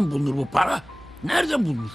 Nereden bulunur bu para? Nereden bulunur?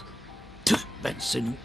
Tüh ben senin.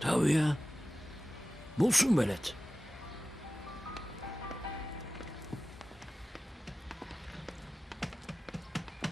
Tabii ya. Bulsun velet.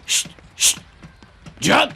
Şşt, şşt. Cihan!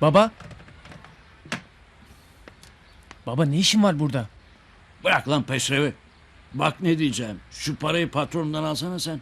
Baba. Baba ne işin var burada? Bırak lan peşrevi. Bak ne diyeceğim. Şu parayı patronundan alsana sen.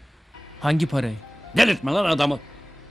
Hangi parayı? Delirtme lan adamı.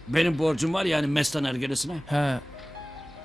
Benim borcum var yani Mestan ergelesine. He.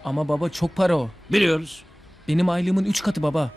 Ama baba çok para o. Biliyoruz. Benim aylığımın üç katı baba.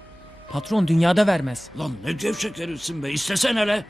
Patron dünyada vermez. Lan ne gevşek herifsin be. İstesen hele.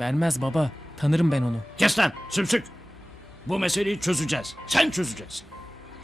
Vermez baba. Tanırım ben onu. Kes lan sümsük. Bu meseleyi çözeceğiz. Sen çözeceksin.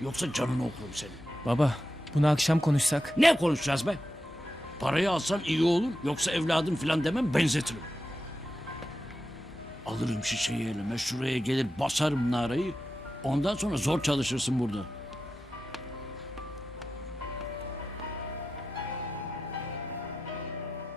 Yoksa canını okurum senin. Baba bunu akşam konuşsak. Ne konuşacağız be? Parayı alsan iyi olur. Yoksa evladım filan demem benzetirim. Alırım şişeyi elime. Şuraya gelir basarım narayı. Ondan sonra zor çalışırsın burada.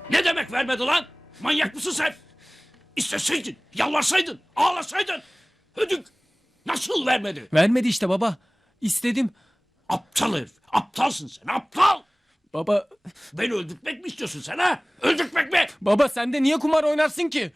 Ne demek vermedi lan? Manyak mısın sen? İsteseydin, yalvarsaydın, ağlasaydın. Hödük. Nasıl vermedi? Vermedi işte baba. İstedim. Aptal herif. Aptalsın sen, aptal. Baba Beni öldürtmek mi istiyorsun sen ha? Öldürtmek mi? baba sen de niye kumar oynarsın ki?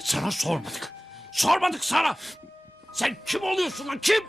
Sana sormadık. Sormadık sana. Sen kim oluyorsun lan kim?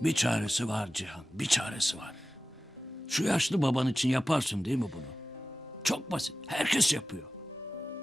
Bir çaresi var Cihan, bir çaresi var. Şu yaşlı baban için yaparsın değil mi bunu? Çok basit, herkes yapıyor.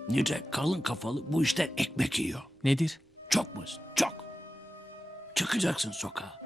Nice kalın kafalı bu işten ekmek yiyor. Nedir? Çok basit, çok. Çıkacaksın sokağa.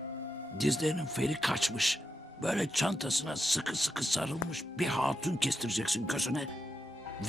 Dizlerinin feri kaçmış. Böyle çantasına sıkı sıkı sarılmış bir hatun kestireceksin gözüne.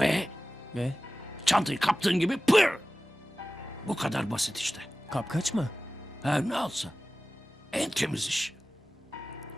Ve Ve çantayı kaptığın gibi pır! Bu kadar basit işte. kapkaç mı? Her ne alsa. En temiz iş.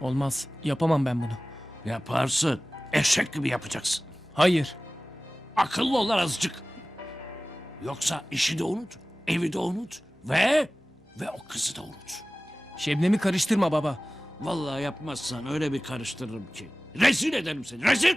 Olmaz. Yapamam ben bunu. Yaparsın. Eşek gibi yapacaksın. Hayır. Akıllı ol lan azıcık. Yoksa işi de unut, evi de unut ve ve o kızı da unut. Şebnem'i karıştırma baba. Vallahi yapmazsan öyle bir karıştırırım ki. Rezil ederim seni, rezil!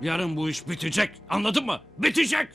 Yarın bu iş bitecek, anladın mı? Bitecek!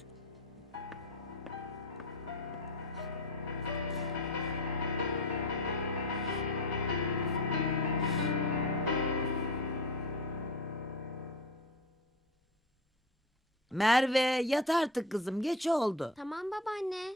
Merve yat artık kızım geç oldu. Tamam babaanne.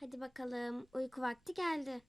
Hadi bakalım uyku vakti geldi.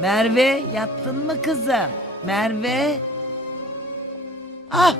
Merve yattın mı kızım? Merve. Ah!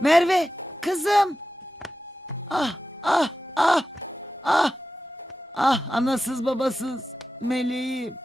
Merve kızım. Ah ah ah ah. Ah anasız babasız meleğim.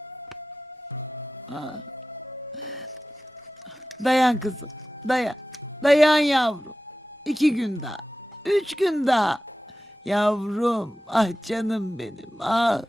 Ah. Dayan kızım dayan. Dayan yavrum. İki gün daha. Üç gün daha. Yavrum ah canım benim ah.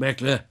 Bekle,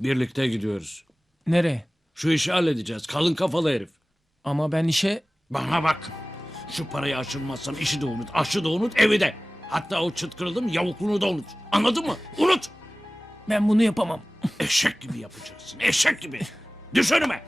birlikte gidiyoruz. Nereye? Şu işi halledeceğiz, kalın kafalı herif. Ama ben işe... Bana bak. Şu parayı aşırmazsan işi de unut, aşı da unut, evi de. Hatta o çıt kırıldım yavukluğunu da unut. Anladın mı? Unut. Ben bunu yapamam. Eşek gibi yapacaksın, eşek gibi. Düş önüme.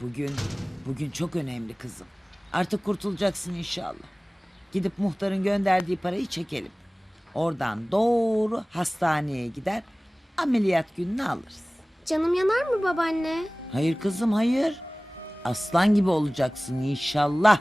Bugün, bugün çok önemli kızım. Artık kurtulacaksın inşallah. Gidip muhtarın gönderdiği parayı çekelim. Oradan doğru hastaneye gider, ameliyat gününü alırız. Canım yanar mı babaanne? Hayır kızım hayır. Aslan gibi olacaksın inşallah.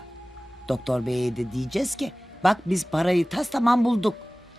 Doktor beye de diyeceğiz ki bak biz parayı tas tamam bulduk.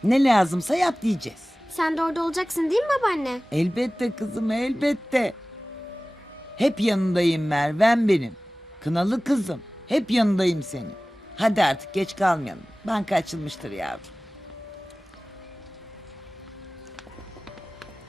Ne lazımsa yap diyeceğiz. Sen de orada olacaksın değil mi babaanne? Elbette kızım elbette. Hep yanındayım Mervem benim. Kınalı kızım. Hep yanındayım senin. Hadi artık geç kalmayalım. Banka açılmıştır yavrum.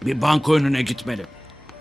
Bir banka önüne gitmeli.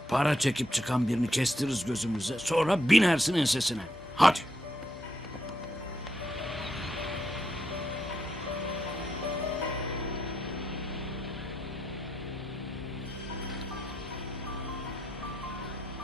Para çekip çıkan birini kestiririz gözümüze. Sonra binersin ensesine. Hadi.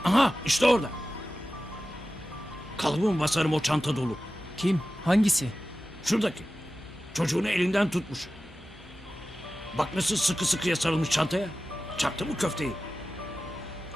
Aha işte orada. Kalıbımı basarım o çanta dolu. Kim? Hangisi? Şuradaki. Çocuğunu elinden tutmuş. Bak nasıl sıkı sıkıya sarılmış çantaya. Çaktı mı köfteyi?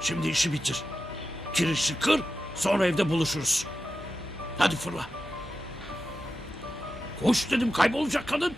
Şimdi işi bitir. Kirişi kır, sonra evde buluşuruz. Hadi fırla. Koş dedim kaybolacak kadın.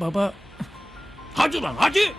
Baba Hadi lan hadi.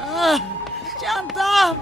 Ah, çantam!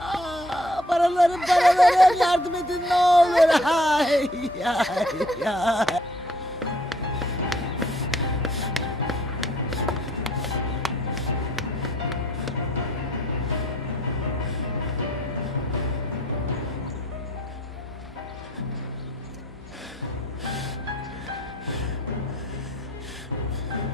Ah, paralarım paralarım yardım edin ne olur. Ay, ay, ay.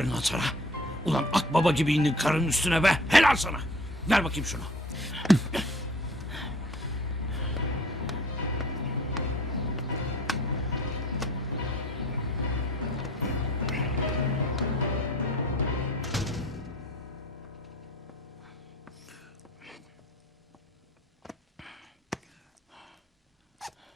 Aferin lan sana. Ulan akbaba gibi indin karının üstüne be. Helal sana. Ver bakayım şunu.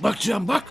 Bak Cihan bak.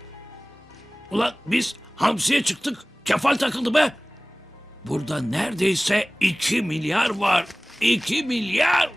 Ulan biz hamsiye çıktık. Kefal takıldı be. Burada neredeyse iki milyar var. İki milyar.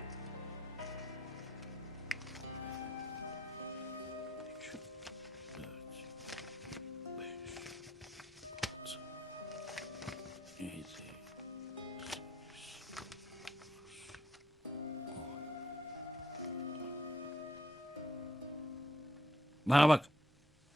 Bana bak.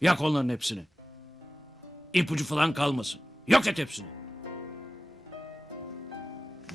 Yak onların hepsini. İpucu falan kalmasın. Yok et hepsini.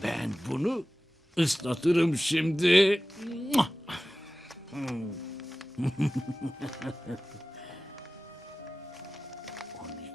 Ben bunu ıslatırım şimdi. On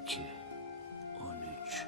iki, on üç,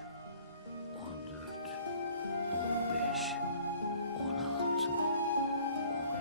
on dört, on beş, on altı, on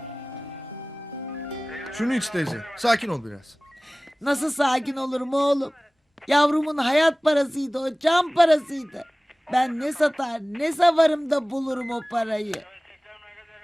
yedi. Şunu iç teyze. Sakin ol biraz. Nasıl sakin olurum oğlum? Yavrumun hayat parasıydı o can parasıydı. Ben ne satar ne savarım da bulurum o parayı.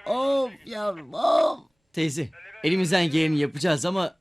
Of yavrum of. Teyze, elimizden geleni yapacağız ama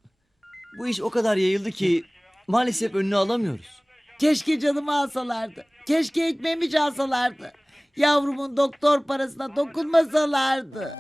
bu iş o kadar yayıldı ki maalesef önünü alamıyoruz. Keşke canımı alsalardı. Keşke ekmeğimi çalsalardı. Yavrumun doktor parasına dokunmasalardı.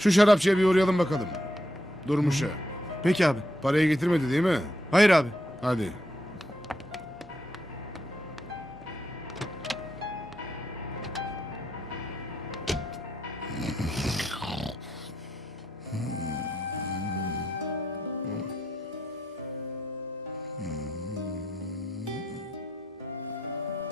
Şu şarapçıya bir uğrayalım bakalım. Durmuş'a. Peki abi. Parayı getirmedi değil mi? Hayır abi. Hadi.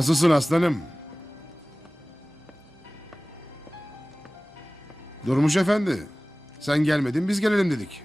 Nasılsın aslanım? Durmuş efendi. Sen gelmedin biz gelelim dedik.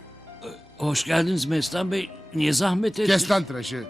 Hoş geldiniz Mestan Bey. Niye zahmet ettiniz? Kes lan tıraşı.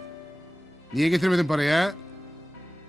Niye getirmedin parayı ha?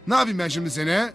Ne yapayım ben şimdi seni ha?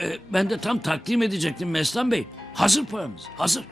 Ee, ben de tam takdim edecektim Mestan Bey. Hazır paramız, hazır.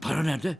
Para nerede?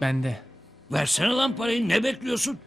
Bende. Versene lan parayı, ne bekliyorsun?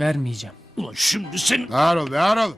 Vermeyeceğim. Ulan şimdi senin... Ağır ol be ağır ol.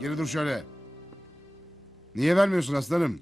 Geri dur şöyle. Niye vermiyorsun aslanım?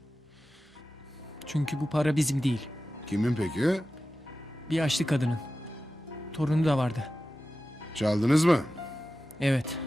Çünkü bu para bizim değil. Kimin peki? Bir yaşlı kadının. Torunu da vardı. Çaldınız mı? Evet.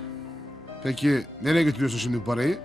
Peki nereye götürüyorsun şimdi bu parayı?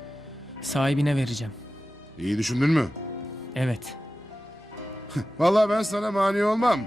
Sahibine vereceğim. İyi düşündün mü? Evet. Vallahi ben sana mani olmam.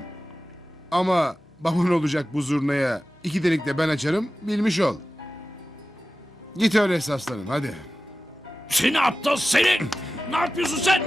Ama babun olacak bu zurnaya iki delik de ben açarım bilmiş ol. Git öyle aslanım hadi. Seni aptal seni! Ne yapıyorsun sen?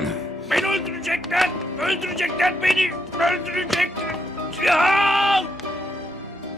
Beni öldürecekler! Öldürecekler beni! Öldürecekler! Cihan!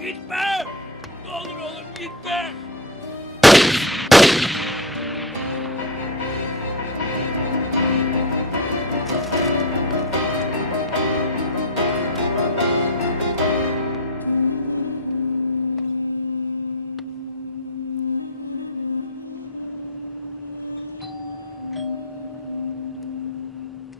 Gitme! Ne olur oğlum gitme!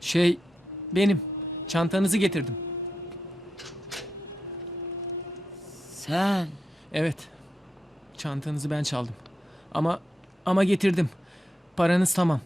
Şey benim. Çantanızı getirdim. Sen. Evet. Çantanızı ben çaldım. Ama ama getirdim. Paranız tamam.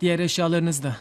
Diğer eşyalarınız da.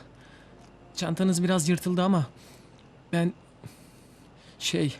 Çantanız biraz yırtıldı ama ben şey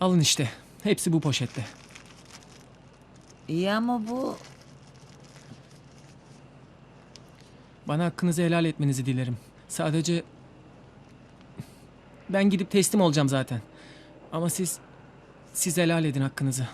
alın işte. Hepsi bu poşette. İyi ama bu Bana hakkınızı helal etmenizi dilerim. Sadece ben gidip teslim olacağım zaten. Ama siz siz helal edin hakkınızı.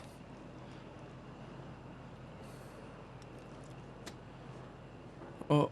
O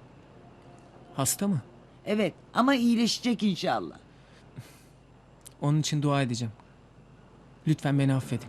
hasta mı? evet ama iyileşecek inşallah. Onun için dua edeceğim. Lütfen beni affedin.